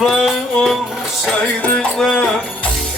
toprağı olsaydık da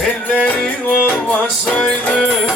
elleri olmasaydı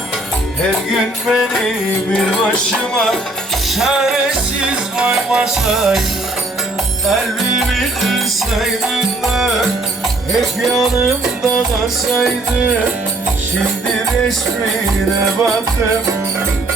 her gün beni bir başıma çaresiz koymasaydı kalbimi kırsaydın da hep yanımda kalsaydın şimdi resmine baktım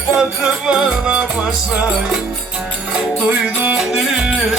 bakıp ağlamasaydım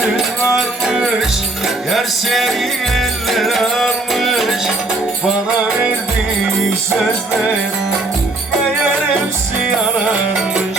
düğün varmış Yar seni eller almış. Bana verdiği sözler Meğer hepsi yalanmış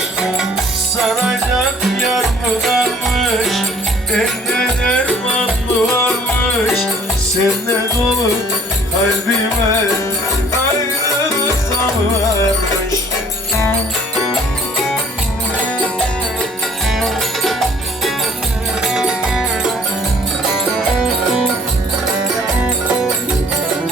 Saracak yar mı kalmış Bende derman mı varmış Sende dolu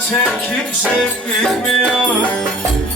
Zaten kimse bilmiyor.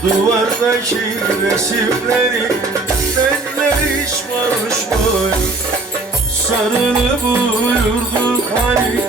Duvardaki resimleri Benle hiç barışmıyor Sarılıp uyurduk hani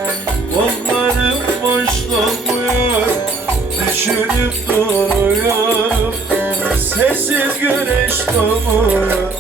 Onların boş dolmuyor. Düşünüp duruyorum Sessiz güneş doğmuyor.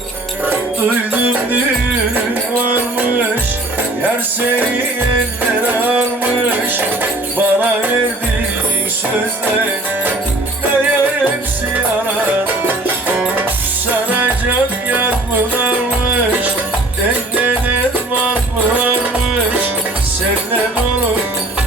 Duydum düğün varmış Yar seni eller almış. Bana sözlerine Değer hepsi yalan Saracak yar mı varmış Dende derman mı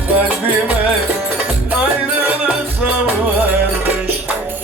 kalbime